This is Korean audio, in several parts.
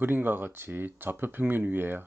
그림과 같이 좌표 평면 위에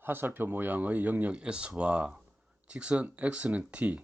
화살표 모양의 영역 S와 직선 X는 T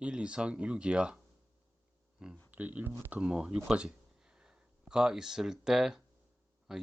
1 이상 6이야. 1부터 뭐 6까지 가 있을 때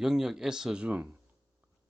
영역 S 중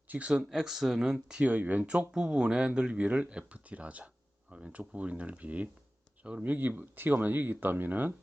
직선 X는 T의 왼쪽 부분의 넓이를 FT라 하자. 아, 왼쪽 부분의 넓이. 자 그럼 여기 T가 만약 여기 있다면은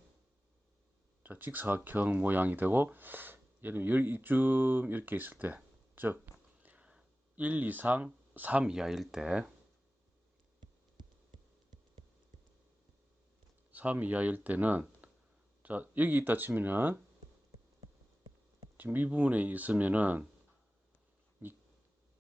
자 직사각형 모양이 되고 예를 들면 이쯤 이렇게 있을 때, 즉 1 이상 3 이하일 때, 3 이하일 때는 자 여기 있다 치면은 지금 이 부분에 있으면은 이,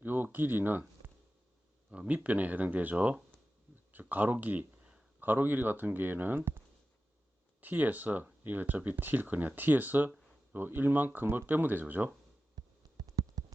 요 길이는 어, 밑변에 해당되죠. 즉 가로 길이, 가로 길이 같은 경우에는 t에서 이거 어차피 t일 거냐 t에서 요 1만큼을 빼면 되죠. 그죠?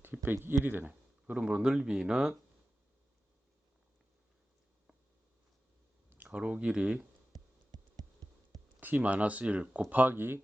t 빼기 1이 되네. 그러므로 넓이는 가로 길이 t-1 곱하기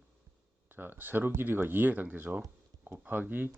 자, 세로 길이가 2에 해당되죠. 곱하기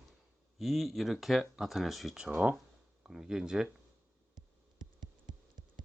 2 이렇게 나타낼 수 있죠. 그럼 이게 이제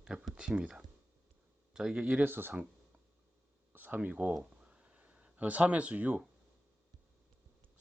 ft입니다. 자, 이게 1에서 3, 3이고 3에서 6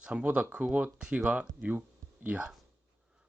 3보다 크고 t가 6 이하.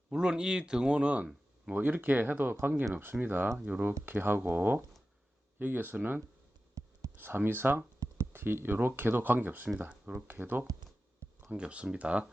물론 이 등호는 뭐 이렇게 해도 관계는 없습니다. 이렇게 하고 여기에서는 3 이상 t 이렇게 해도 관계 없습니다. 이렇게 해도 관계 없습니다.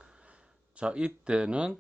자 이때는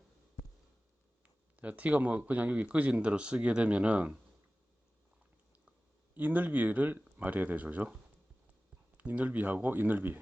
t가 뭐 그냥 여기 끄진 대로 쓰게 되면은 이 넓이를 말해야 되죠. 그죠? 이 넓이하고 이 넓이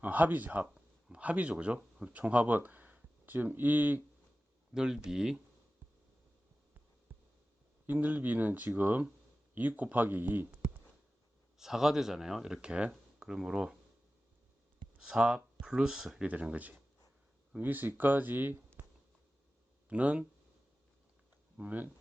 아, 합이지 합. 합이죠. 그죠? 총합은 지금 이 넓이 이 넓이는 지금 2 곱하기 2 4가 되잖아요. 이렇게 그러므로 4 플러스 이렇게 되는 거지. 여기서 여기까지는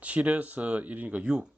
7에서 1이니까 6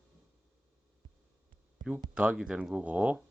6 더하기 되는 거고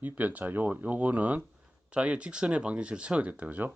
윗변자 요 요거는 자, 이 직선의 방정식을 세워야 됐다. 그죠?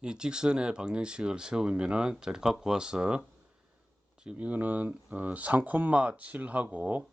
이 직선의 방정식을 세우면은 자, 이렇게 갖고 와서 지금 이거는 어, 3,7하고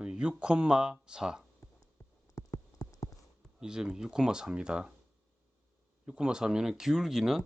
6,4 이 점이 6,4입니다. 6,4면은 기울기는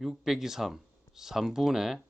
6 빼기 3 3분의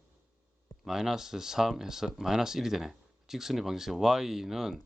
마이너스 3에서 마이너스 1이 되네. 직선의 방식 y는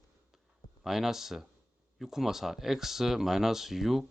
마이너스 6,4 x 마이너스 6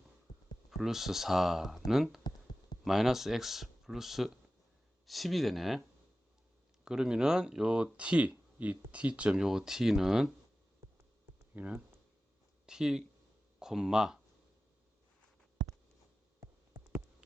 플러스 4는 마이너스 x 플러스 10이 되네. 그러면은 요 t 이 t점 요 t는 여기는 t 콤마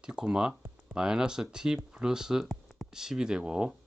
t 콤마 마이너스 t 플러스 10이 되고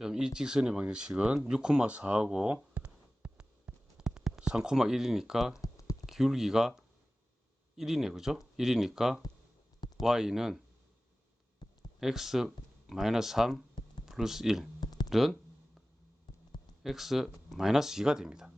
이 직선의 방정식은 6,4하고 3,1이니까 기울기가 1이네 그죠? 1이니까 y는 x-3 플러스 1은 x-2가 됩니다.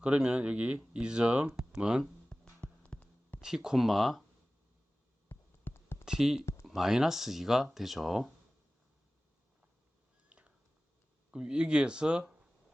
그러면 여기 이 점은 t, t-2가 되죠. 여기에서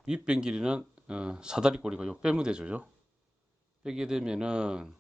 윗변 길이는 어, 사다리 꼬리가 요 빼면 되죠. 빼게 되면은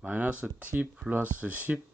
마이너스 t 플러스 10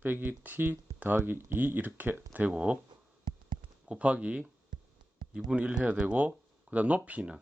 빼기 t 더하기 2 이렇게 되고 곱하기 2분의 1 해야 되고 그 다음 높이는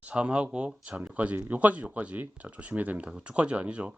3하고 참 여기까지 여기까지 여기까지 자 조심해야 됩니다. 주까지 아니죠.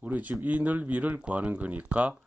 우리 지금 이 넓이를 구하는 거니까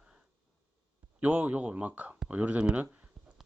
요 요거 얼만큼 어, 요리 되면은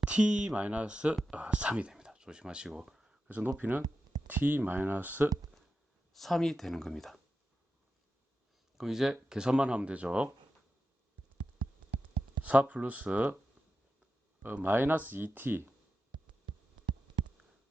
t 마이너스 3이 됩니다. 조심하시고 그래서 높이는 t 마이너스 3이 되는 겁니다. 그럼 이제 계산만 하면 되죠. 4 플러스 어, 마이너스 2t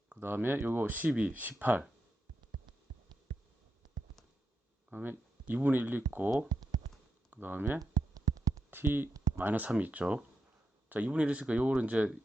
그 다음에 요거 12, 18 그 다음에 2분의 1 있고 그 다음에 t 마이너스 3이 있죠. 자, 2분의 1 있으니까 요거는 이제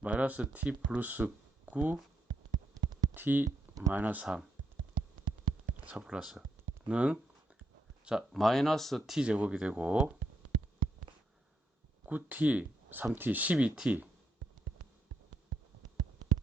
마이너스 t 플러스 9 t 마이너스 3 4 플러스는 자 마이너스 t 제곱이 되고 9t 3t 12t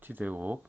t 되고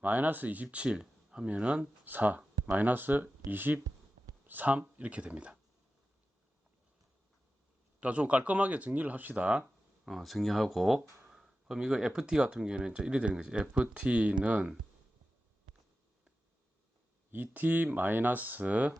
마이너스 27 하면은 4 마이너스 23 이렇게 됩니다. 자, 좀 깔끔하게 정리를 합시다. 어, 정리하고 그럼 이거 FT 같은 경우에는 이제 이래 되는 거지. FT는 2t 마이너스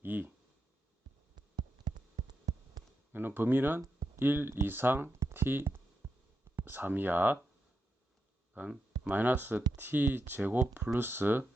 2 이는 범위는 1 이상 t 3이야. 그럼 마이너스 t 제곱 플러스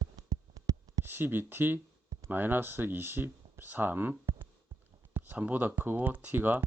12t 마이너스 23 3보다 크고 t가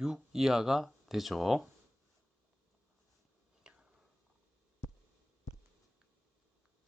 6 이하가 되죠.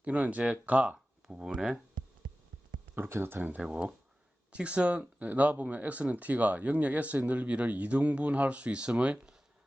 이는 이제 가 부분에 이렇게 나타내면 되고 직선 나와 보면 x는 t가 영역 s의 넓이를 이등분할 수 있음의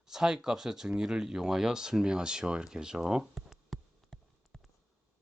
사이값의 정리를 이용하여 설명하시오 이렇게 해죠.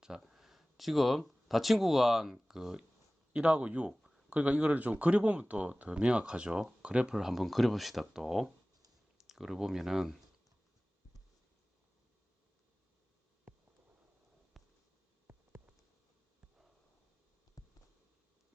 자, 지금 닫힌 구간 그 1하고 6 그러니까 이거를 좀 그려보면 또 더 명확하죠. 그래프를 한번 그려봅시다 또 그려보면은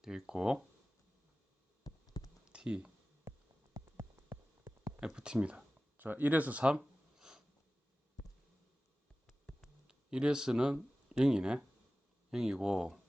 되어 있고 t ft입니다. 자, 1에서 3 1에서는 0이네 0이고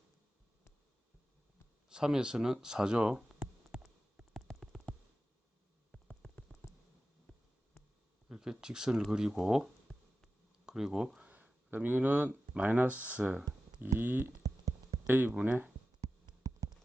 3에서는 4죠. 이렇게 직선을 그리고 그리고 그 다음 이거는 마이너스 2a분의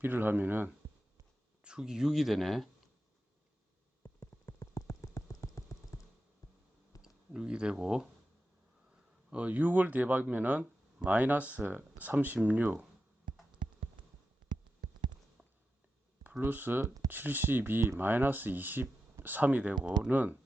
b를 하면은 축이 6이 되네. 6이 되고 어, 6을 대박이면은 마이너스 36 플러스 72 마이너스 23이 되고는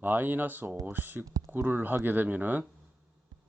마이너스 59를 하게 되면은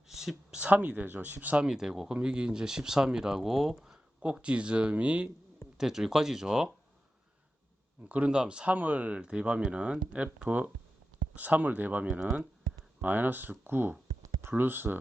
13이 되죠. 13이 되고 그럼 여기 이제 13이라고 꼭지점이 됐죠. 여기까지죠. 그런 다음 3을 대입하면은 F 3을 대입하면은 마이너스 9 플러스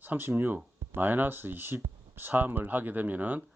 36 마이너스 23을 하게 되면은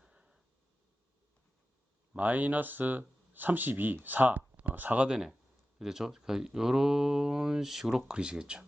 마이너스 32 4 어, 4가 되네. 그렇죠? 그러니까 이런 식으로 그리시겠죠.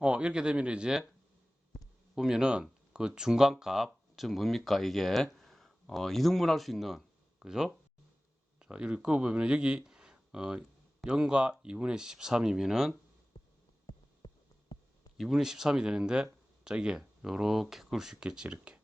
어 이렇게 되면 이제 보면은 그 중간값 즉 뭡니까? 이게 어, 이등분할 수 있는 그죠? 자 이렇게 끄보면 여기 어, 0과 2분의 13이면은 2분의 13이 되는데 자 이게 요렇게 끌 수 있겠지 이렇게.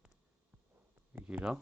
여기랑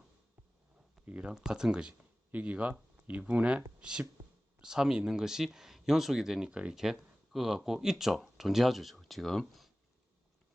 여기랑 같은 거지. 여기가 2분의 13이 있는 것이 연속이 되니까 이렇게 끄갖고 있죠. 존재하죠 지금.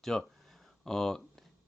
저 어,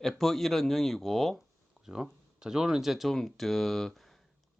F1은 0이고 그죠? 자 요거는 이제 좀 저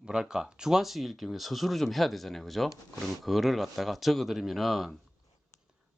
뭐랄까 주관식일 경우에 서술을 좀 해야 되잖아요 그죠? 그러면 그거를 갖다가 적어 드리면은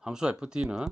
함수 ft는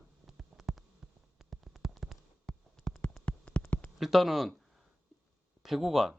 일단은 폐구간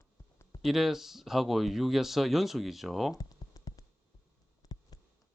1에하고 6에서 연속이죠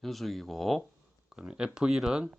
연속이고 그러면 f1은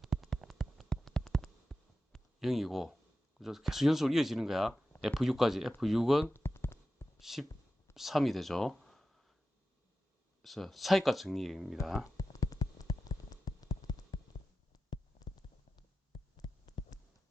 0이고 그죠? 계속 연속으로 이어지는 거야 f6까지 f6은 13이 되죠 그래서 사이값 정리입니다.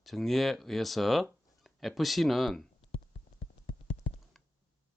정리에 의해서 FC는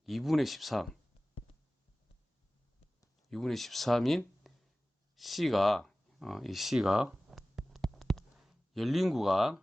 2분의 13 2분의 13인 C가 어, 이 C가 열린 구간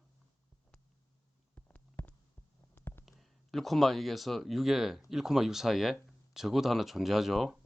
1,6에서 6에 1,6 사이에 적어도 하나 존재하죠.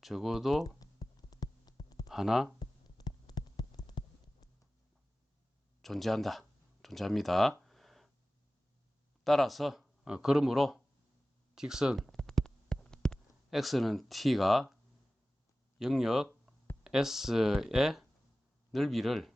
적어도 하나 존재한다. 존재합니다. 따라서 어, 그러므로 직선 x는 t가 영역 s의 넓이를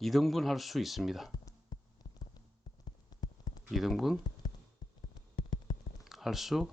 2등분 할 수 있습니다. 2등분 할 수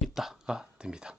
있다가 됩니다.